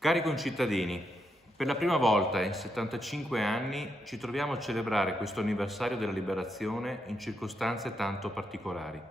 Cari concittadini, per la prima volta in 75 anni ci troviamo a celebrare questo anniversario della liberazione in circostanze tanto particolari.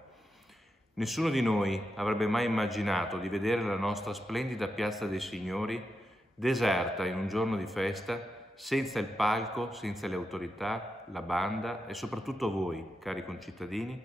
Nessuno di noi avrebbe mai immaginato di vedere la nostra splendida Piazza dei Signori deserta in un giorno di festa, senza il palco, senza le autorità, la banda e soprattutto voi, cari concittadini,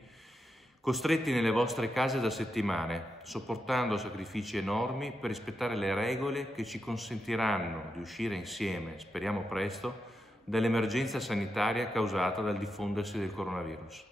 costretti nelle vostre case da settimane, sopportando sacrifici enormi per rispettare le regole che ci consentiranno di uscire insieme, speriamo presto, dall'emergenza sanitaria causata dal diffondersi del coronavirus.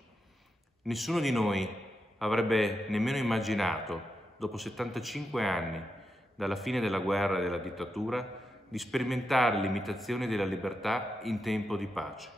Nessuno di noi avrebbe nemmeno immaginato, dopo 75 anni dalla fine della guerra e della dittatura, di sperimentare limitazioni della libertà in tempo di pace,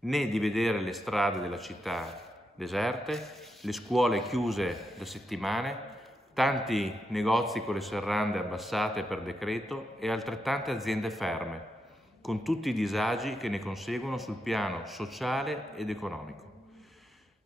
né di vedere le strade della città deserte, le scuole chiuse da settimane, tanti negozi con le serrande abbassate per decreto e altrettante aziende ferme, con tutti i disagi che ne conseguono sul piano sociale ed economico.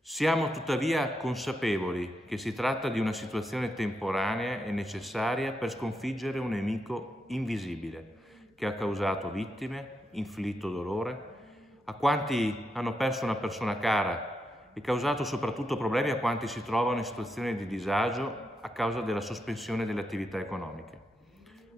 Siamo tuttavia consapevoli che si tratta di una situazione temporanea e necessaria per sconfiggere un nemico invisibile che ha causato vittime, inflitto dolore, a quanti hanno perso una persona cara e causato soprattutto problemi a quanti si trovano in situazioni di disagio a causa della sospensione delle attività economiche.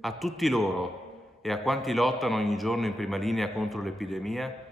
A tutti loro e a quanti lottano ogni giorno in prima linea contro l'epidemia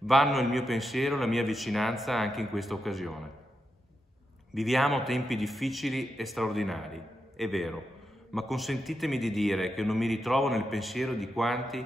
vanno il mio pensiero e la mia vicinanza anche in questa occasione. Viviamo tempi difficili e straordinari, è vero, ma consentitemi di dire che non mi ritrovo nel pensiero di quanti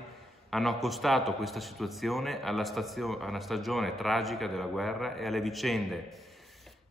hanno accostato questa situazione alla, stazio- alla stagione tragica della guerra e alle vicende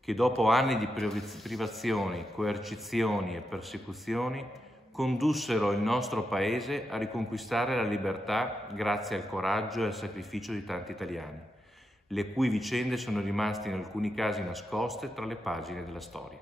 che dopo anni di privazioni, coercizioni e persecuzioni condussero il nostro Paese a riconquistare la libertà grazie al coraggio e al sacrificio di tanti italiani, le cui vicende sono rimaste in alcuni casi nascoste tra le pagine della storia.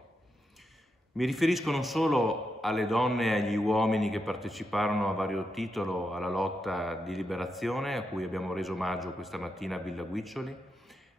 Mi riferisco non solo alle donne e agli uomini che parteciparono a vario titolo alla lotta di liberazione, a cui abbiamo reso omaggio questa mattina a Villa Guiccioli,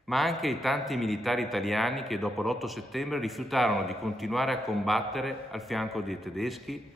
ma anche ai tanti militari italiani che dopo l'8 settembre rifiutarono di continuare a combattere al fianco dei tedeschi,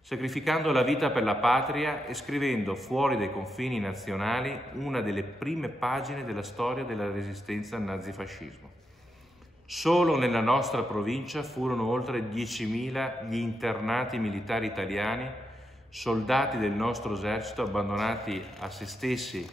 sacrificando la vita per la patria e scrivendo fuori dai confini nazionali una delle prime pagine della storia della resistenza al nazifascismo. Solo nella nostra provincia furono oltre 10.000 gli internati militari italiani, soldati del nostro esercito abbandonati a se stessi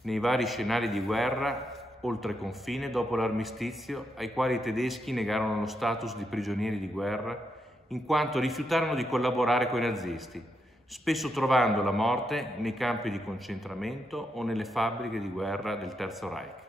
nei vari scenari di guerra oltre confine dopo l'armistizio, ai quali i tedeschi negarono lo status di prigionieri di guerra in quanto rifiutarono di collaborare con i nazisti, spesso trovando la morte nei campi di concentramento o nelle fabbriche di guerra del Terzo Reich.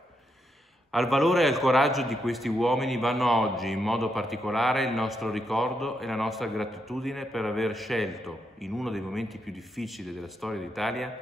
Al valore e al coraggio di questi uomini vanno oggi in modo particolare il nostro ricordo e la nostra gratitudine per aver scelto, in uno dei momenti più difficili della storia d'Italia,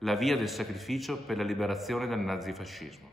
la via del sacrificio per la liberazione dal nazifascismo.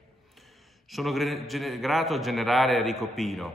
Sono grato al generale Enrico Pino,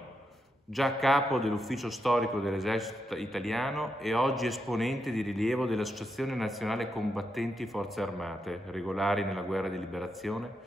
già capo dell'ufficio storico dell'esercito italiano e oggi esponente di rilievo dell'Associazione Nazionale Combattenti Forze Armate, regolari nella guerra di liberazione,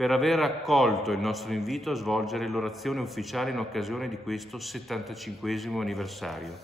per aver accolto il nostro invito a svolgere l'orazione ufficiale in occasione di questo 75 anniversario,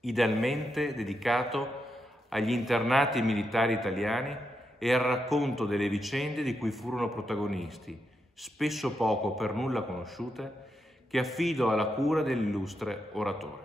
idealmente dedicato agli internati militari italiani e al racconto delle vicende di cui furono protagonisti, spesso poco per nulla conosciute, che affido alla cura dell'illustre oratore.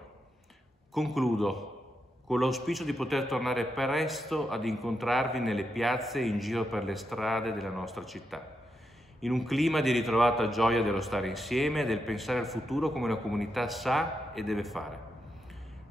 Concludo con l'auspicio di poter tornare presto ad incontrarvi nelle piazze e in giro per le strade della nostra città in un clima di ritrovata gioia dello stare insieme e del pensare al futuro come una comunità sa e deve fare.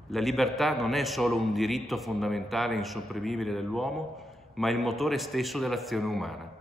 La libertà non è solo un diritto fondamentale e insopprimibile dell'uomo, ma il motore stesso dell'azione umana.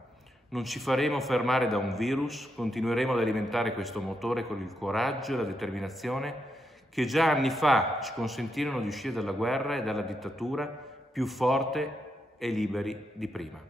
Non ci faremo fermare da un virus, continueremo ad alimentare questo motore con il coraggio e la determinazione che già anni fa ci consentirono di uscire dalla guerra e dalla dittatura più forte e liberi di prima.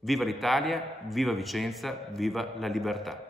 Viva l'Italia, viva Vicenza, viva la libertà.